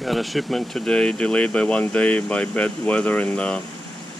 Got a shipment today delayed by one day by bad weather in uh,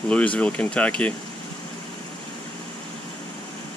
Louisville, Kentucky.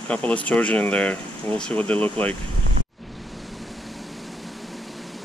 Couple of sturgeon in there. We'll see what they look like.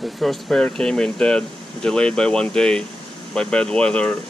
The first pair came in dead, delayed by one day by bad weather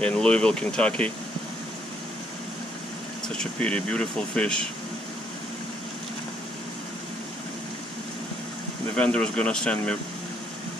in Louisville, Kentucky. Such a pity, beautiful fish. The vendor is gonna send me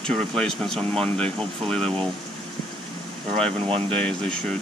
two replacements on Monday. Hopefully they will arrive in one day as they should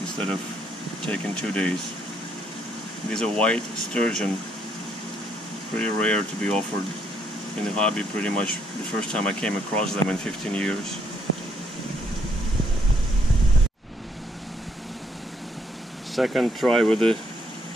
instead of taking two days. These are white sturgeon, pretty rare to be offered in the hobby pretty much the first time I came across them in 15 years. Second try with the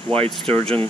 white sturgeon.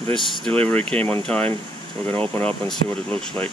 This delivery came on time. We're going to open up and see what it looks like.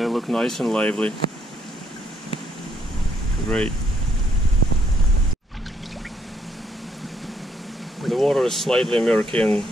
They look nice and lively. Great. The water is slightly murky and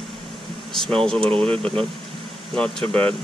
smells a little bit, but not not too bad.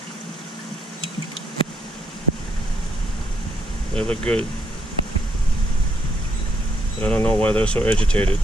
They look good. But I don't know why they're so agitated.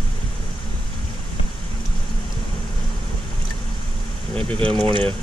Maybe the ammonia.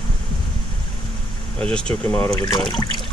I just took them out of the bag.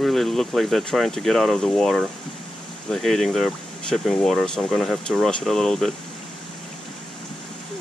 Really look like they're trying to get out of the water. They're hating their shipping water, so I'm gonna have to rush it a little bit.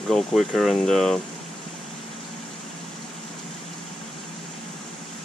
Go quicker and uh,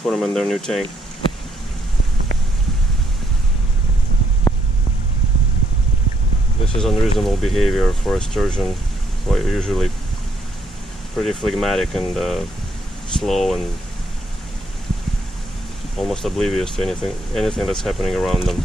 put them in their new tank. This is unreasonable behavior for a sturgeon, are usually pretty phlegmatic and uh, slow and almost oblivious to anything anything that's happening around them.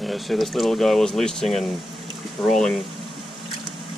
Yeah, see this little guy was listing and rolling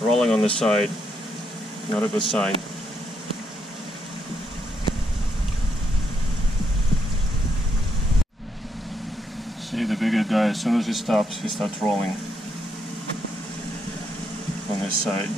rolling on the side. Not a good sign. See the bigger guy, as soon as he stops, he starts rolling on his side.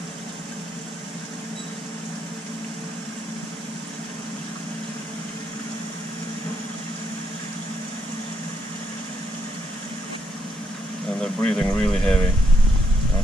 And they're breathing really heavy.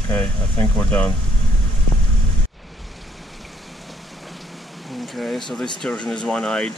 Okay, I think we're done. Okay, so this sturgeon is one-eyed.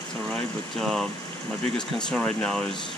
It's alright, but uh, my biggest concern right now is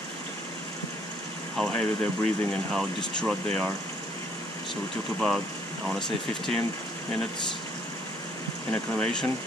how heavy they're breathing and how distraught they are. So we took about, I want to say 15 minutes in acclimation.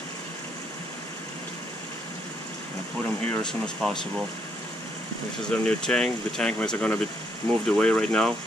I put them here as soon as possible. This is their new tank. The tank mates are going to be moved away right now.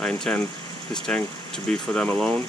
I intend this tank to be for them alone.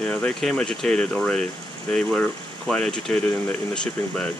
Yeah, they came agitated already. They were quite agitated in the in the shipping bag.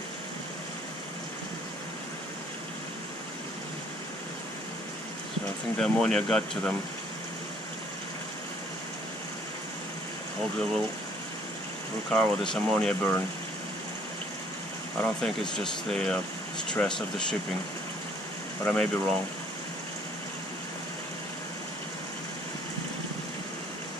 So I think the ammonia got to them. Hope they will recover this ammonia burn. I don't think it's just the uh, stress of the shipping, but I may be wrong.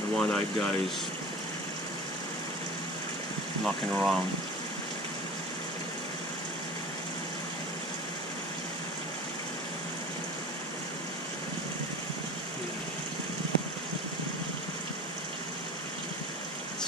The one-eyed guy is knocking around.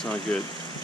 It's not good.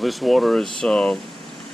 This water is uh,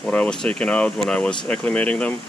what I was taking out when I was acclimating them.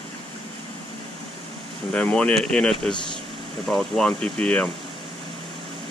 And the ammonia in it is about 1 ppm.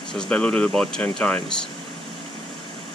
So it's diluted about 10 times.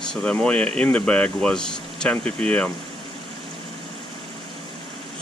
So the ammonia in the bag was 10 ppm.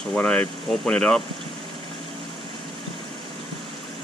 So when I open it up,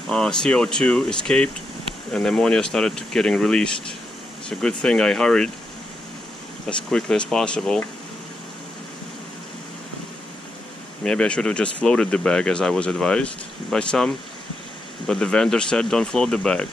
uh, CO2 escaped and the ammonia started getting released. It's a good thing I hurried as quickly as possible. Maybe I should have just floated the bag as I was advised by some, but the vendor said don't float the bag.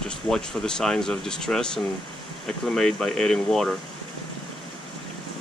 Just watch for the signs of distress and acclimate by adding water.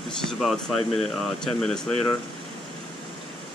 This is about five minutes, uh, ten minutes later.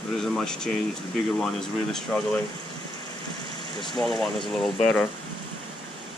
There isn't much change. The bigger one is really struggling. The smaller one is a little better,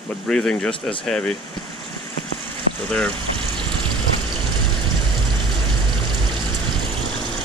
but breathing just as heavy. So they're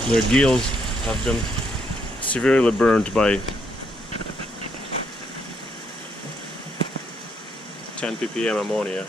Their gills have been severely burned by 10 ppm ammonia.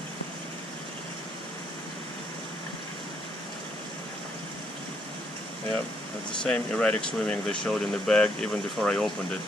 Yep, it's the same erratic swimming they showed in the bag even before I opened it.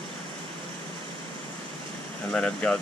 And then it got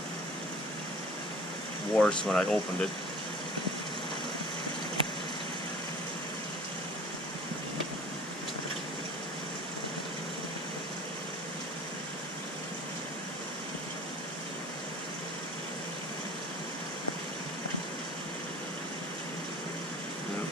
worse when I opened it.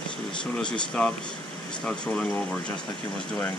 So as soon as he stops, he starts rolling over, just like he was doing.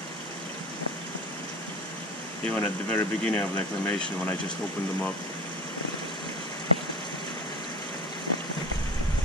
Even at the very beginning of the acclimation, when I just opened them up.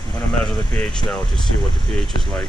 I'm gonna measure the pH now to see what the pH is like,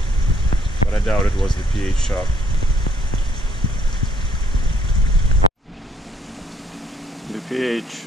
but I doubt it was the pH shock. The pH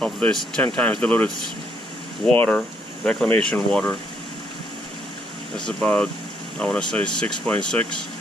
of this 10 times diluted water, the water, is about I want to say 6.6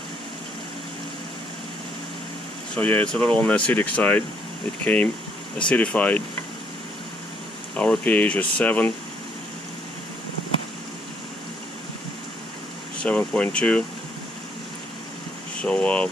so yeah it's a little on the acidic side. It came acidified. Our pH is 7 7.2 so uh,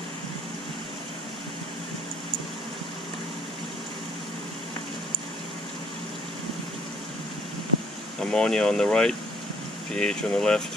ammonia on the right pH on the left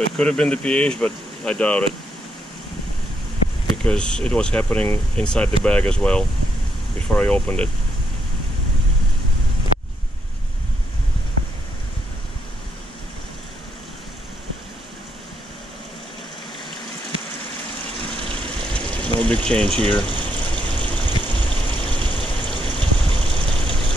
So it could have been the pH, but I doubt it. Because it was happening inside the bag as well before I opened it. No big change here.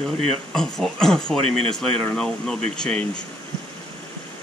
Thirty, uh, 40 minutes later, no, no big change.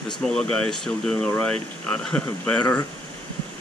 The smaller guy is still doing alright, uh, better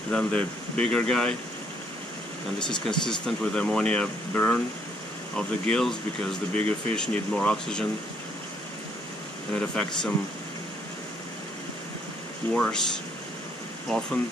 than the bigger guy. And this is consistent with ammonia burn of the gills because the bigger fish need more oxygen and it affects them worse often.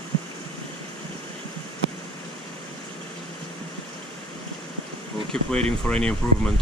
We'll keep waiting for any improvement.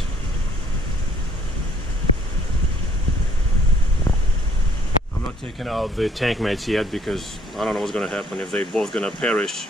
I'm out the tank mates yet because I don't know what's gonna happen. If they're both gonna perish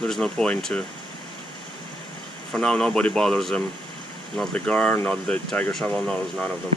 there's no point to for now nobody bothers them. Not the gar not the tiger shovel nose none of them.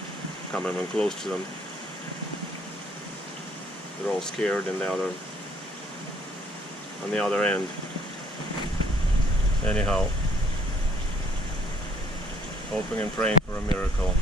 Come even close to them. They're all scared in the other on the other end. Anyhow hoping and praying for a miracle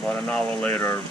about an hour later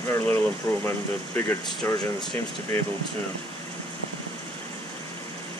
very little improvement. The bigger sturgeon seems to be able to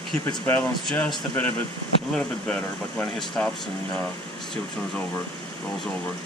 keep its balance just a bit, a bit a little bit better but when he stops and uh, still turns over rolls over.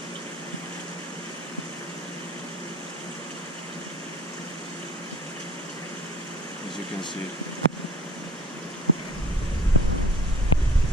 As you can see.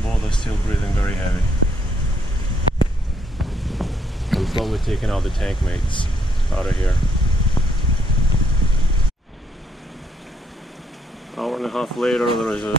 Both are still breathing very heavy slowly taking all the tank mates out of here. Hour and a half later, there is a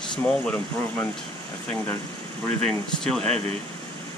small but improvement. I think that breathing still heavy,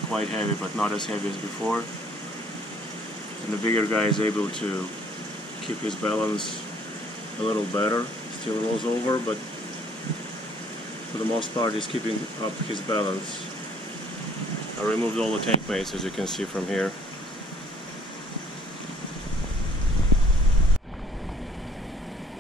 quite heavy, but not as heavy as before. And the bigger guy is able to keep his balance a little better. Still rolls over, but for the most part, he's keeping up his balance. I removed all the tank mates, as you can see from here.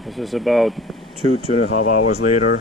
This is about two, two and a half hours later.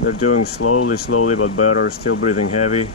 They're doing slowly, slowly, but better, still breathing heavy.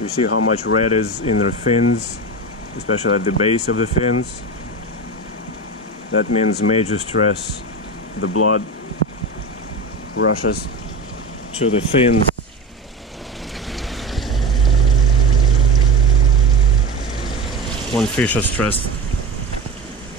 You see how much red is in their fins, especially at the base of the fins. That means major stress. The blood rushes to the fins. When fish are stressed.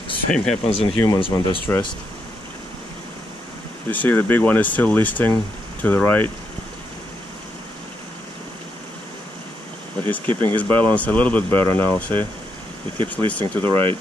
Same happens in humans when they're stressed. You see the big one is still listing to the right. But he's keeping his balance a little bit better now, see? He keeps listing to the right.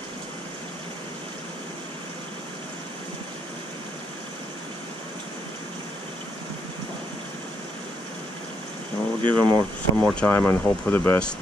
We'll give him more, some more time and hope for the best.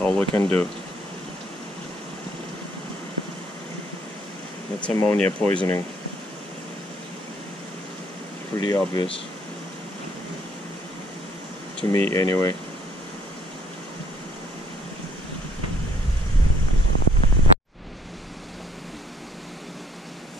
All we can do. It's ammonia poisoning. Pretty obvious. To me, anyway.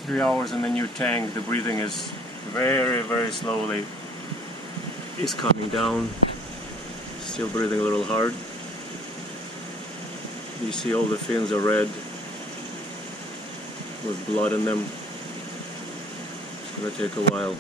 Three hours in the new tank, the breathing is very, very slowly is coming down. Still breathing a little hard. You see all the fins are red with blood in them. It's gonna take a while.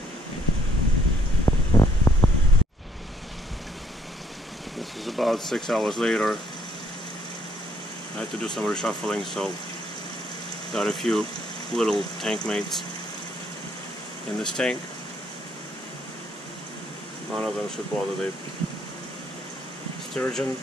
This is about six hours later. I had to do some reshuffling, so got a few little tank mates in this tank. None of them should bother the sturgeon.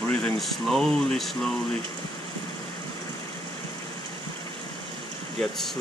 Breathing slowly, slowly gets